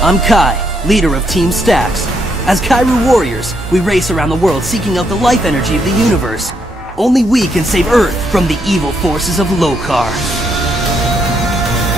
I'm Kai, leader of Team Stax. As Kairu warriors, we race around the world seeking out the life energy of the universe. Only we can save Earth from the evil forces of Lokar.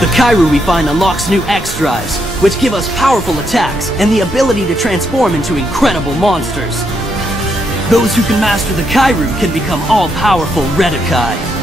The Kairu we find unlocks new X-Drives, which give us powerful attacks and the ability to transform into incredible monsters. Those who can master the Kairu can become all-powerful Redakai.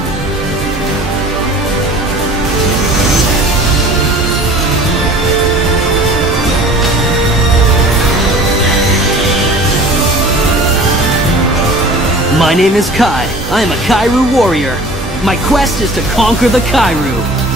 My name is Kai. I am a Kairu warrior. My quest is to conquer the Kairu.